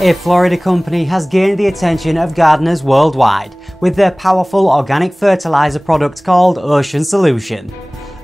A Florida company has gained the attention of gardeners worldwide with their powerful organic fertilizer product called Ocean Solution.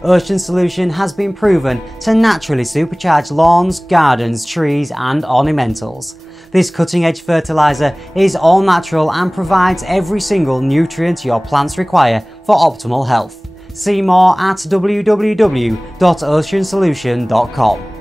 Ocean Solution has been proven to naturally supercharge lawns, gardens, trees and ornamentals. This cutting edge fertilizer is all natural and provides every single nutrient your plants require for optimal health. See more at www.oceansolution.com.